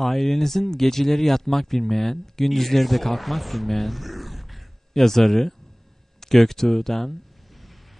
Ailenizin geceleri yatmak bilmeyen, gündüzleri de kalkmak bilmeyen yazarı Göktuğ'dan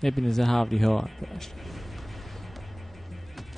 hepinize havli ho arkadaşlar.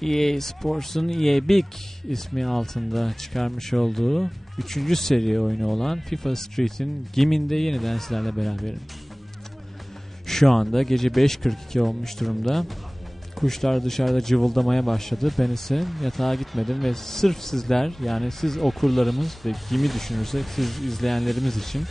EA Sports'un EA Big ismi altında çıkarmış olduğu 3. seri oyunu olan FIFA Street'in Gim'inde yeniden sizlerle beraberim. Şu anda gece 5.42 olmuş durumda. Kuşlar dışarıda cıvıldamaya başladı. Ben ise yatağa gitmedim ve sırf sizler yani siz okurlarımız ve Gim'i düşünürsek siz izleyenlerimiz için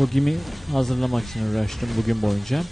o Gim'i hazırlamak için uğraştım bugün boyunca.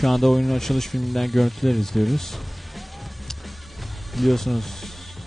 Şu anda oyunun açılış filminden görüntüler izliyoruz. Biliyorsunuz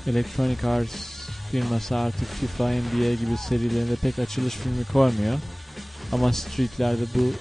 Electronic Arts firması artık FIFA, NBA gibi serilerinde pek açılış filmi koymuyor. Ama Street'lerde bu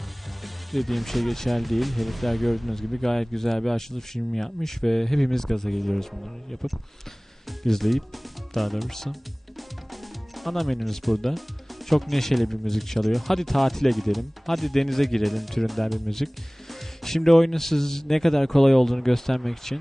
dediğim şey geçerli değil. Herifler gördüğünüz gibi gayet güzel bir açılış filmi yapmış ve hepimiz gaza geliyoruz bunları yapıp izleyip daha doğrusu. Ana menümüz burada. Çok neşeli bir müzik çalıyor. Hadi tatile gidelim. Hadi denize girelim türünden bir müzik. Şimdi oyunun siz ne kadar kolay olduğunu göstermek için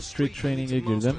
Street Training'e girdim.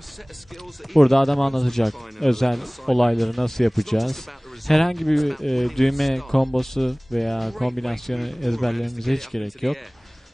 Burada adam anlatacak özel olayları nasıl yapacağız. Herhangi bir e, düğme kombosu veya kombinasyonu ezberlememize hiç gerek yok.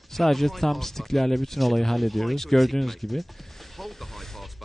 Sadece tam sticklerle bütün olayı hallediyoruz. Gördüğünüz gibi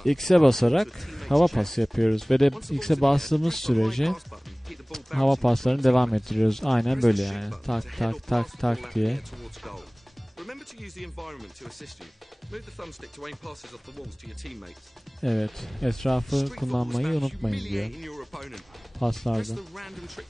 X'e basarak hava pası yapıyoruz ve de X'e bastığımız sürece hava paslarını devam ettiriyoruz. Aynen böyle yani. Tak tak tak tak diye. Use the environment to assist you. Move the thumbstick to aim passes off the walls to your teammates. Evet. Etrafı kullanmayı unutmayın diyor. Paslarda.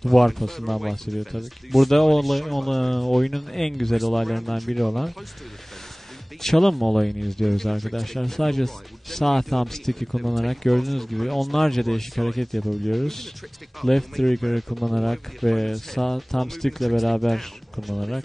Duvar pasından bahsediyor tabii Burada olay, buttons. oyunun en güzel olaylarından biri olan çalım olayını izliyoruz arkadaşlar. Sadece sağ thumbstick'i kullanarak gördüğünüz gibi onlarca değişik hareket yapabiliyoruz. Left trigger'ı kullanarak ve sağ thumbstick'le beraber kullanarak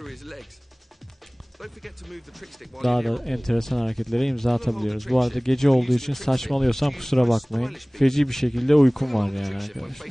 daha da enteresan hareketlere imza atabiliyoruz. Bu arada gece olduğu için saçmalıyorsam kusura bakmayın. Feci bir şekilde uykum var yani arkadaşlar.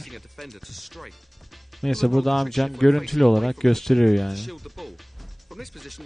Neyse burada amcam görüntülü olarak gösteriyor yani.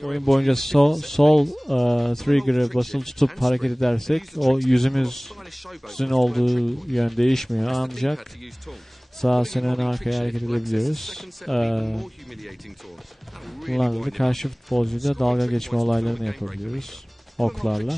Oyun boyunca sol, sol uh, trigger'ı basılı tutup hareket edersek o yüzümüzün olduğu yön değişmiyor. Ancak sağa sene ön arkaya hareket edebiliyoruz. Ee, bunlarla da karşı futbolcuyla dalga geçme olaylarını yapabiliyoruz oklarla.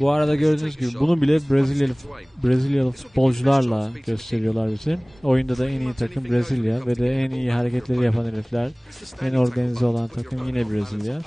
Bu arada gördüğünüz gibi bunu bile Brezilyalı Brezilyalı futbolcularla gösteriyorlar bize. Oyunda da en iyi takım Brezilya ve de en iyi hareketleri yapan herifler, en organize olan takım yine Brezilya.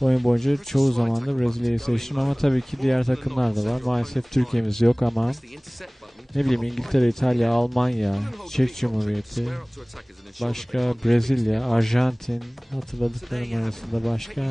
Oyun boyunca çoğu zaman da Brezilya'yı seçtim ama tabii ki diğer takımlar da var. Maalesef Türkiye'miz yok ama ne bileyim İngiltere, İtalya, Almanya, Çek Cumhuriyeti, başka Brezilya, Arjantin hatırladıklarım arasında başka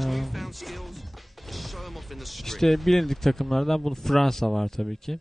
işte bilindik takımlardan bunu Fransa var tabii ki.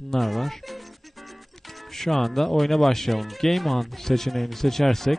Bunlar var. Şu anda oyuna başlayalım. Game on seçeneğini seçersek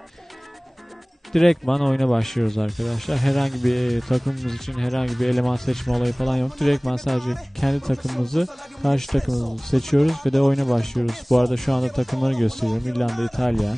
direktman oyuna başlıyoruz arkadaşlar. Herhangi bir e, takımımız için herhangi bir eleman seçme olayı falan yok. Direktman sadece kendi takımımızı, karşı takımımızı seçiyoruz ve de oyuna başlıyoruz. Bu arada şu anda takımları gösteriyorum. İrlanda, İtalya,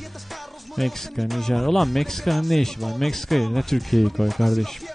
Meksika, Nijer. Ulan Meksika'nın ne işi var? Meksika yerine Türkiye'yi koy kardeşim.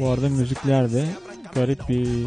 Bu arada müzikler de garip bir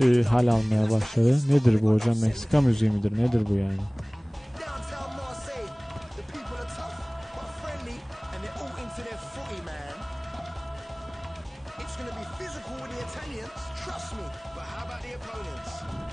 e, hal almaya başladı. Nedir bu hocam? Meksika müziği midir? Nedir bu yani?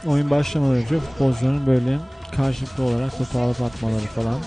Oyun başlamadan önce futbolcuların böyle karşılıklı olarak topu alıp atmaları falan.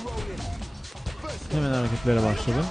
Hemen hareketlere başladım.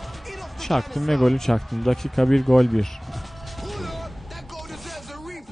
Çaktım ve golü çaktım. Dakika bir gol bir.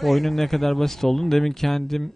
Oyunun ne kadar basit olduğunu demin kendim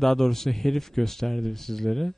daha doğrusu herif gösterdi sizlere.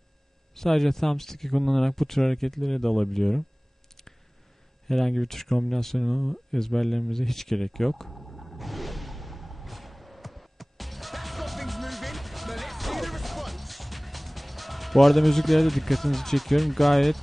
Sadece thumbstick'i kullanarak bu tür hareketlere de alabiliyorum. Herhangi bir tuş kombinasyonu ezberlememize hiç gerek yok. Bu arada müziklere de dikkatinizi çekiyorum. Gayet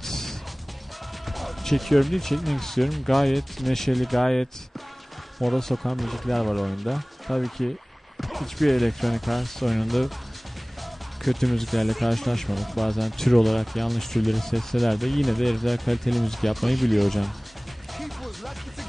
çekiyorum değil çekmek istiyorum. Gayet neşeli, gayet moda sokan müzikler var oyunda. Tabii ki hiçbir elektronik arts oyununda kötü müziklerle karşılaşmadık. Bazen tür olarak yanlış türleri seçseler de yine de herifler kaliteli müzik yapmayı biliyor hocam.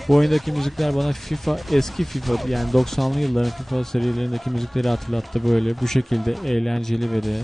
Bu oyundaki müzikler bana FIFA eski FIFA yani 90'lı yılların FIFA serilerindeki müzikleri hatırlattı böyle bu şekilde eğlenceli ve de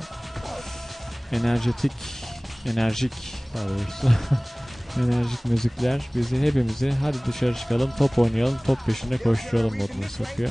enerjetik enerjik daha doğrusu enerjik müzikler bizi hepimizi hadi dışarı çıkalım top oynayalım top peşinde koşturalım moduna sokuyor.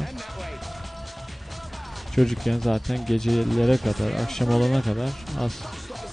Çocukken zaten gecelere kadar akşam olana kadar az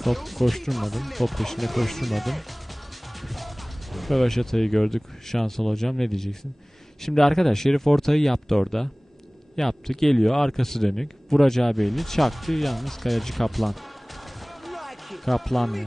top koşturmadım top peşinde koşturmadım. Rövaşata'yı gördük şanslı hocam ne diyeceksin? Şimdi arkadaş herif ortayı yaptı orada. Yaptı geliyor arkası dönük. Vuracağı belli çaktı yalnız kayacı kaplan. Kaplan yani.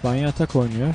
İspanya atak oynuyor.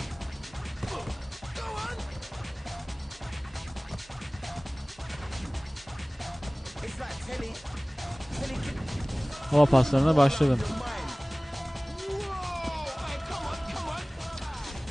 Hava paslarına başladım.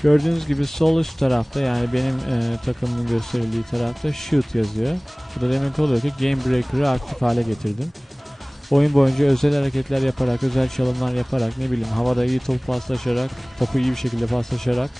Gördüğünüz gibi sol üst tarafta yani benim e, takımımın gösterildiği tarafta shoot yazıyor. Bu da demek oluyor ki Game Breaker'ı aktif hale getirdim. Oyun boyunca özel hareketler yaparak, özel çalımlar yaparak, ne bileyim havada iyi top paslaşarak, topu iyi bir şekilde paslaşarak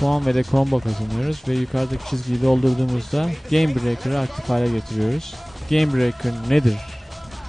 puan ve de combo kazanıyoruz ve yukarıdaki çizgiyi doldurduğumuzda Game Breaker'ı aktif hale getiriyoruz. Game Breaker nedir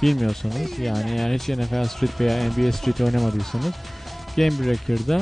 bilmiyorsanız yani eğer hiç NFL Street veya NBA Street oynamadıysanız Game Breaker'da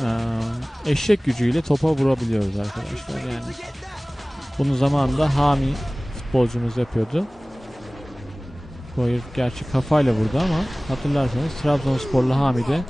ee, eşek gücüyle topa vurabiliyoruz arkadaşlar yani. Bunu zamanında Hami futbolcumuz yapıyordu. Bu herif gerçi kafayla vurdu ama hatırlarsanız Trabzonsporlu Hami'de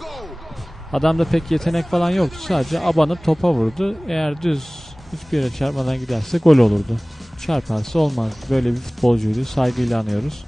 adamda pek yetenek falan yoktu. Sadece abanıp topa vurdu. Eğer düz hiçbir yere çarpmadan giderse gol olurdu. Çarparsa olmaz. Böyle bir futbolcuydu. Saygıyla anıyoruz.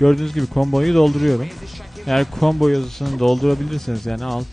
Gördüğünüz gibi komboyu dolduruyorum. Eğer combo yazısını doldurabilirseniz yani alt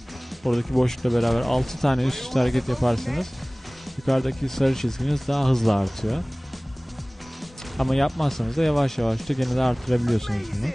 oradaki boşlukla beraber 6 tane üst üste hareket yaparsanız yukarıdaki sarı çizginiz daha hızlı artıyor. Ama yapmazsanız da yavaş yavaş da gene de arttırabiliyorsunuz bunu.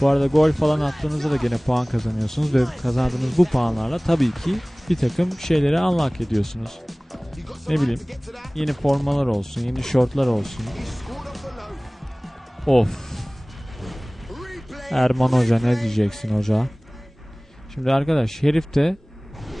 Bu arada gol falan attığınızda da gene puan kazanıyorsunuz ve kazandığınız bu puanlarla tabii ki bir takım şeyleri unlock ediyorsunuz. Ne bileyim yeni formalar olsun, yeni şortlar olsun. Of. Erman Hoca ne diyeceksin hoca? Şimdi arkadaş herifte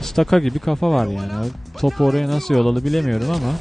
staka gibi kafa var yani. Topu oraya nasıl yolladı bilemiyorum ama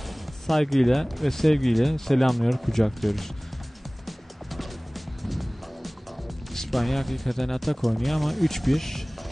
saygıyla ve sevgiyle selamlıyor, kucaklıyoruz. İspanya hakikaten atak oynuyor ama 3-1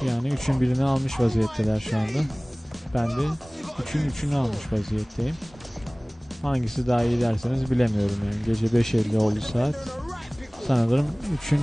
yani 3'ün birini almış vaziyetteler şu anda. Ben de 3'ün 3'ünü almış vaziyetteyim. Hangisi daha iyi derseniz bilemiyorum yani. Gece 5.50 oldu saat. Sanırım 3'ün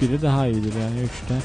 biri daha iyidir yani 3'ten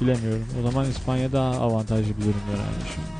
bilemiyorum. O zaman İspanya daha avantajlı bir durumda herhalde şimdi.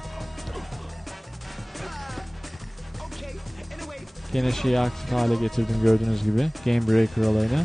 Gene şeyi aktif hale getirdim gördüğünüz gibi. Game Breaker olayını.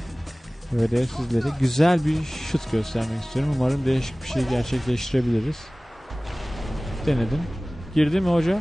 Ve de sizlere güzel bir şut göstermek istiyorum. Umarım değişik bir şey gerçekleştirebiliriz. Denedim. Girdi mi hoca?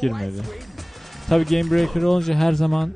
Girmedi. Tabi Game Breaker olunca her zaman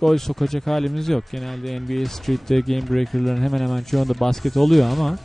gol sokacak halimiz yok. Genelde NBA Street'te Game Breaker'ların hemen hemen çoğunda basket oluyor ama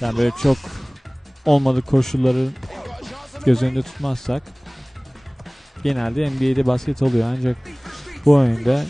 yani böyle çok olmadık koşulları göz önünde tutmazsak genelde NBA'de basket oluyor ancak bu oyunda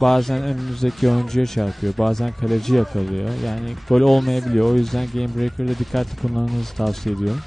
bazen önünüzdeki oyuncuya çarpıyor bazen kaleci yakalıyor yani gol olmayabiliyor o yüzden Game Breaker'da dikkatli kullanmanızı tavsiye ediyorum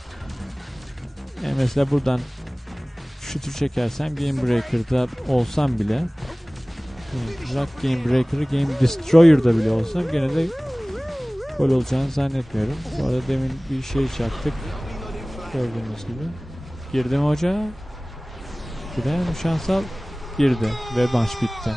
yani mesela buradan şutu çekersem Game Breaker'da olsam bile Rock Game Breaker'ı Game Destroyer'da bile olsam gene de gol olacağını zannetmiyorum. Bu arada demin bir şey çaktık. Gördüğünüz gibi. Girdi mi hoca? Giren şansal girdi ve maç bitti.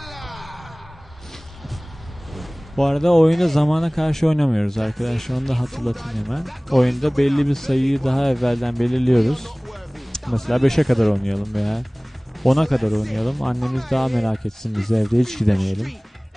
Bu arada oyunda zamana karşı oynamıyoruz arkadaşlar. Onu da hatırlatayım hemen. Oyunda belli bir sayıyı daha evvelden belirliyoruz. Mesela 5'e kadar oynayalım veya 10'a kadar oynayalım. Annemiz daha merak etsin bizi evde hiç gidemeyelim.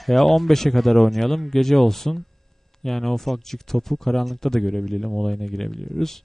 Veya 15'e kadar oynayalım. Gece olsun. Yani o ufakcık topu karanlıkta da görebilelim. Olayına girebiliyoruz.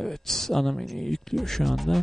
Evet. Ana menüyü yüklüyor şu anda.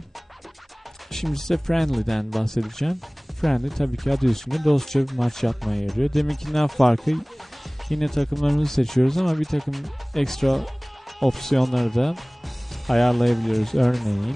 Şimdi size Friendly'den bahsedeceğim. Friendly tabii ki adı üstünde dostça bir maç yapmaya yarıyor. Deminkinden farkı yine takımlarımızı seçiyoruz ama bir takım ekstra opsiyonları da ayarlayabiliyoruz. Örneğin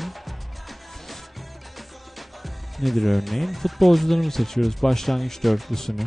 nedir örneğin? Futbolcularımı seçiyoruz. Başlangıç dörtlüsünü.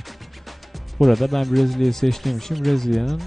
Burada ben Brezilya'yı seçtiğim için Brezilya'nın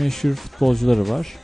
meşhur futbolcuları var.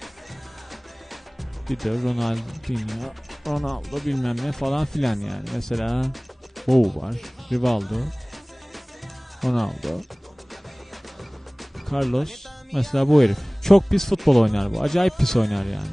Bir de Ronaldinho, Ronaldo bilmem ne falan filan yani. Mesela Bow var, Rivaldo, Ronaldo, Carlos. Mesela bu herif. Çok pis futbol oynar bu. Acayip pis oynar yani.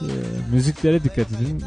Müziklere dikkat edin.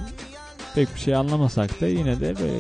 Pek bir şey anlamasak da yine de böyle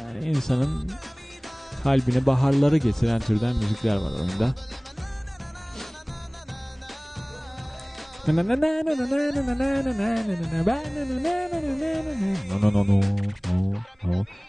yani insanın kalbine baharları getiren türden müzikler var oyunda.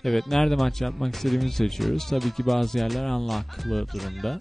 Evet nerede maç yapmak istediğimizi seçiyoruz. Tabii ki bazı yerler unlocklı durumda.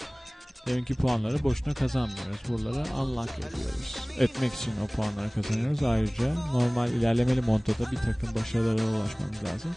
Deminki puanları boşuna kazanmıyoruz. Buraları unlock ediyoruz. Etmek için o puanları kazanıyoruz. Ayrıca normal ilerlemeli modda bir takım başarılara ulaşmamız lazım.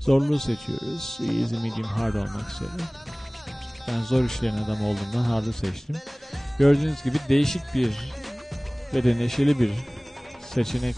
Zorluğu seçiyoruz. Easy, medium, hard olmak üzere. Ben zor işlerin adam olduğundan hard'ı seçtim. Gördüğünüz gibi değişik bir ve de neşeli bir seçenek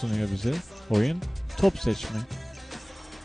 sunuyor bize oyun. Top seçme.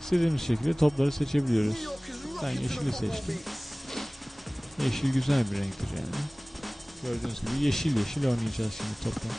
İstediğimiz şekilde topları seçebiliyoruz. Ben yeşili seçtim. Yeşil güzel bir renktir yani. Gördüğünüz gibi yeşil yeşil oynayacağız şimdi topla.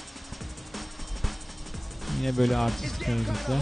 Yine böyle artistik hareketler.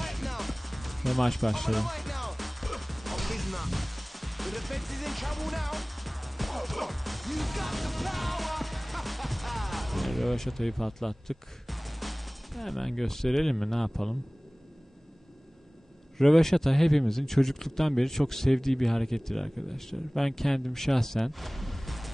Ve maç başlıyor. Rövaşatayı patlattık. Hemen gösterelim mi ne yapalım? Rövaşata hepimizin çocukluktan beri çok sevdiği bir harekettir arkadaşlar. Ben kendim şahsen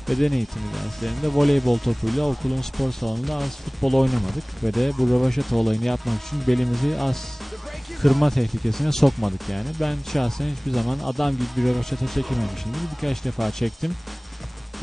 beden eğitimi derslerinde voleybol topuyla okulun spor salonunda az futbol oynamadık ve de bu rövaşata olayını yapmak için belimizi az kırma tehlikesine sokmadık yani. Ben şahsen hiçbir zaman adam gibi bir rövaşata çekememişimdir. Birkaç defa çektim.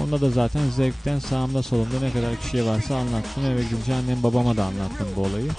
Onda da zaten zevkten sağımda solumda ne kadar kişiye varsa anlattım. Eve gidince annem babama da anlattım bu olayı.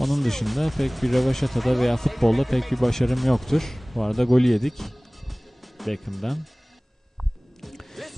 Onun dışında pek bir rövaşatada veya futbolda pek bir başarım yoktur. Bu arada golü yedik. Beckham'dan.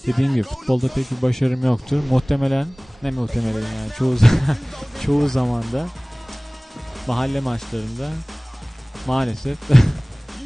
Dediğim gibi futbolda pek bir başarım yoktur. Muhtemelen ne muhtemelen yani çoğu çoğu zamanda mahalle maçlarında maalesef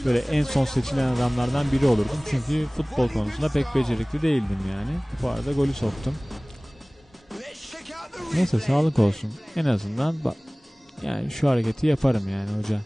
böyle en son seçilen adamlardan biri olurdum. Çünkü futbol konusunda pek becerikli değildim yani. Bu arada golü soktum. Neyse sağlık olsun. En azından bak yani şu hareketi yaparım yani hoca.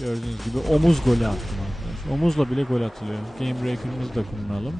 Gördüğünüz gibi omuz golü attım arkadaşlar. Omuzla bile gol atılıyor. Game Breaker'ımızı da kullanalım.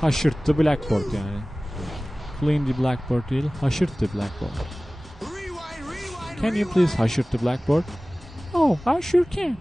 Haşırttı Blackboard yani. Clean the Blackboard değil, haşırttı Blackboard. Can you please haşırt the Blackboard? Oh, I sure can.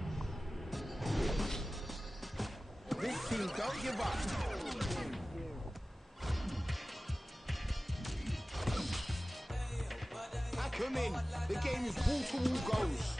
Come in. The game is wall to wall goals.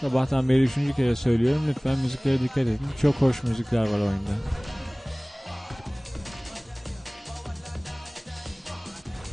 Sabahtan beri üçüncü kere söylüyorum. Lütfen müziklere dikkat edin. Çok hoş müzikler var oyunda.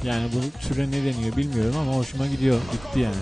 Yani bu türe ne deniyor bilmiyorum ama hoşuma gidiyor. Gitti yani.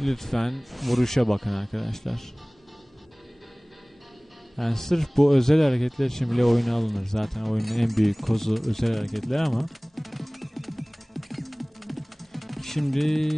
Lütfen vuruşa bakın arkadaşlar. Yani sırf bu özel hareketler için bile oyuna alınır. Zaten oyunun en büyük kozu özel hareketler ama şimdi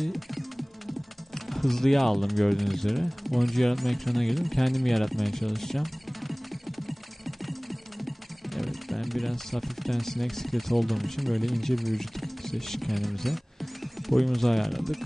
hızlıya aldım gördüğünüz üzere. Oyuncu yaratma ekranına girdim. Kendimi yaratmaya çalışacağım. Evet ben biraz hafiften sinek sikleti olduğum için böyle ince bir vücut seçtik kendimize. Boyumuzu ayarladık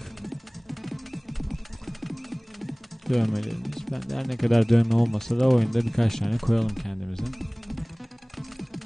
dövmelerimiz. Ben her ne kadar dövme olmasa da oyunda birkaç tane koyalım kendimize.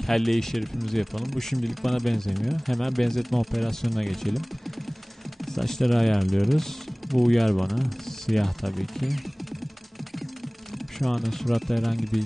Kelle-i şerifimizi yapalım. Bu şimdilik bana benzemiyor. Hemen benzetme operasyonuna geçelim. Saçları ayarlıyoruz. Bu uyar bana. Siyah tabii ki. Şu anda suratta herhangi bir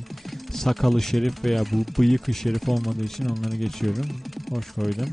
sakalı şerif veya bu bıyıkı şerif olmadığı için onları geçiyorum. Hoş koydum.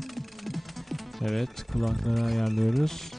Evet kulakları ayarlıyoruz.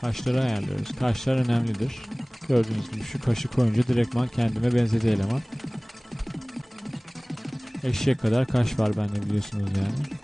Kaşları ayarlıyoruz. Kaşlar önemlidir. Gördüğünüz gibi şu kaşı koyunca direktman kendime benzedi eleman. Eşek kadar kaş var bende biliyorsunuz yani.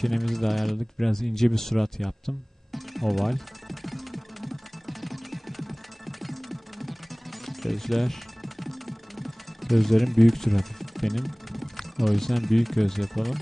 Çenemizi de ayarladık. Biraz ince bir surat yaptım. Oval. Gözler. Gözlerim büyüktür hafif benim. O yüzden büyük göz yapalım.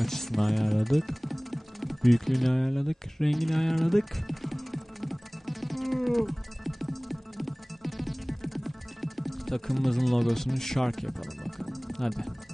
Açısını ayarladık. Büyüklüğünü ayarladık. Rengini ayarladık. Takımımızın logosunu Shark yapalım bakalım. Hadi.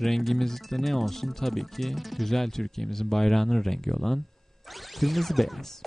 Rengimiz de ne olsun? Tabii ki güzel Türkiye'mizin bayrağının rengi olan kırmızı beyaz.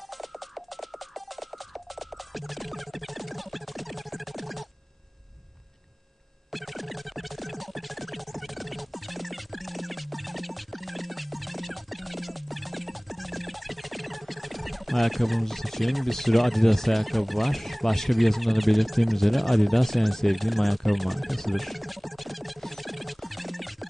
Ayakkabımızı seçelim. Bir sürü Adidas ayakkabı var. Başka bir yazımda da belirttiğim üzere Adidas en sevdiğim ayakkabı markasıdır.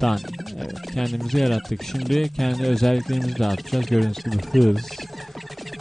Dan. Evet, kendimizi yarattık. Şimdi kendi özelliklerimizi dağıtacağız. Gördüğünüz gibi hız,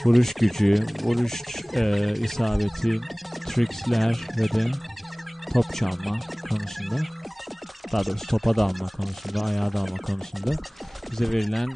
vuruş gücü, vuruş e, isabeti, tricksler ve de top çalma konusunda. Daha doğrusu topa dalma konusunda, ayağa dalma konusunda bize verilen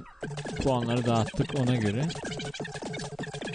puanları dağıttık. Ona göre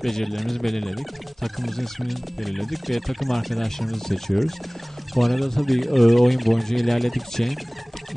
becerilerimizi belirledik. Takımımızın ismini belirledik ve takım arkadaşlarımızı seçiyoruz. Bu arada tabii e, oyun boyunca ilerledikçe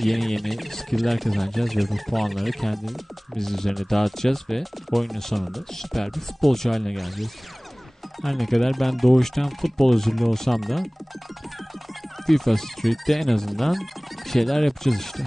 yeni yeni skill'ler kazanacağız ve bu puanları kendimiz üzerine dağıtacağız ve oyunun sonunda süper bir futbolcu haline geleceğiz. Her ne kadar ben doğuştan futbol özürlü olsam da FIFA Street'te en azından şeyler yapacağız işte.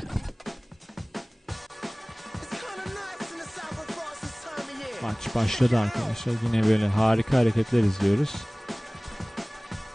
Maç başladı arkadaşlar. Yine böyle harika hareketler izliyoruz.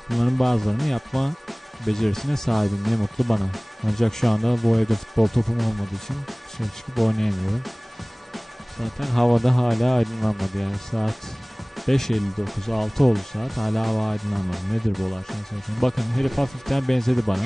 Bunların bazılarını yapma becerisine sahibim. Ne mutlu bana. Ancak şu anda bu evde futbol topum olmadığı için dışarı çıkıp oynayamıyorum. Zaten havada hala aydınlanmadı yani saat 5.59 6 oldu saat hala hava aydınlanmadı. Nedir bu olay şans olsun. Bakın herif hafiften benzedi bana.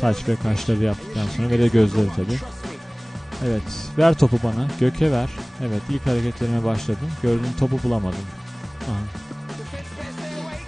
Saç ve kaşları yaptıktan sonra ve de gözleri tabi. Evet ver topu bana. Göke ver. Evet ilk hareketlerime başladım. Gördüğüm topu bulamadım. Aha.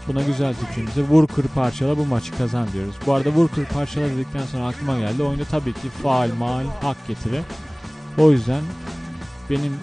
Buna güzel tepkimizi vur kır parçala bu maçı kazan diyoruz. Bu arada vur kır parçala dedikten sonra aklıma geldi. Oyunda tabii ki faal mal hak getiri. O yüzden benim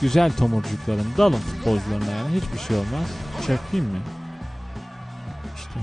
güzel tomurcuklarım dalın futbolcularına yani hiçbir şey olmaz. Çakayım mı? İşte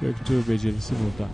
Göktuğ becerisi burada.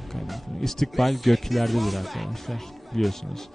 İstikbal göklerdedir arkadaşlar biliyorsunuz.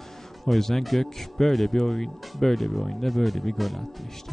O yüzden Gök böyle bir oyun böyle bir oyunda böyle bir gol attı işte.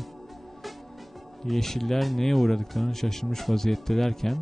Yeşiller neye uğradıklarını şaşırmış vaziyettelerken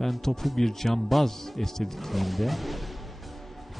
ben topu bir cambaz estedikliğinde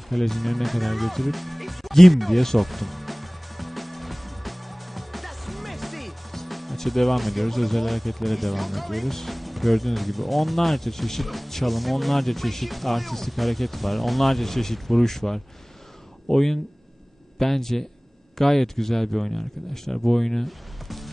kalecinin önüne kadar götürüp gim diye soktum. Maça devam ediyoruz. Özel hareketlere devam ediyoruz. Gördüğünüz gibi onlarca çeşit çalım, onlarca çeşit artistik hareket var. Onlarca çeşit vuruş var. Oyun bence gayet güzel bir oyun arkadaşlar. Bu oyunu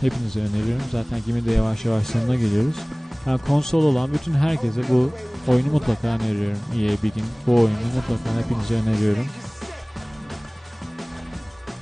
hepinize öneriyorum. Zaten kimi de yavaş yavaş sonuna geliyoruz. Yani konsol olan bütün herkese bu oyunu mutlaka öneriyorum. EA Big'in bu oyunu mutlaka hepinize öneriyorum.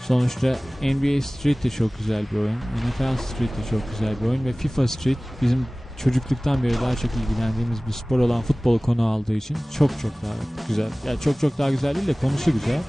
Sonuçta NBA Street de çok güzel bir oyun. NFL Street de çok güzel bir oyun ve FIFA Street bizim çocukluktan beri daha çok ilgilendiğimiz bir spor olan futbol konu aldığı için çok çok daha güzel. Yani çok çok daha güzel değil de konusu güzel.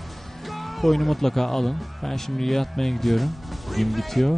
Oyunu mutlaka alın. Ben şimdi yatmaya gidiyorum. Gün bitiyor.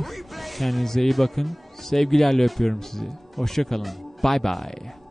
Kendinize iyi bakın. Sevgilerle öpüyorum sizi. Hoşçakalın. Bye bye.